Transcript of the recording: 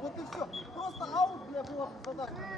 Вот и все. Просто аут, бля, было бы задача.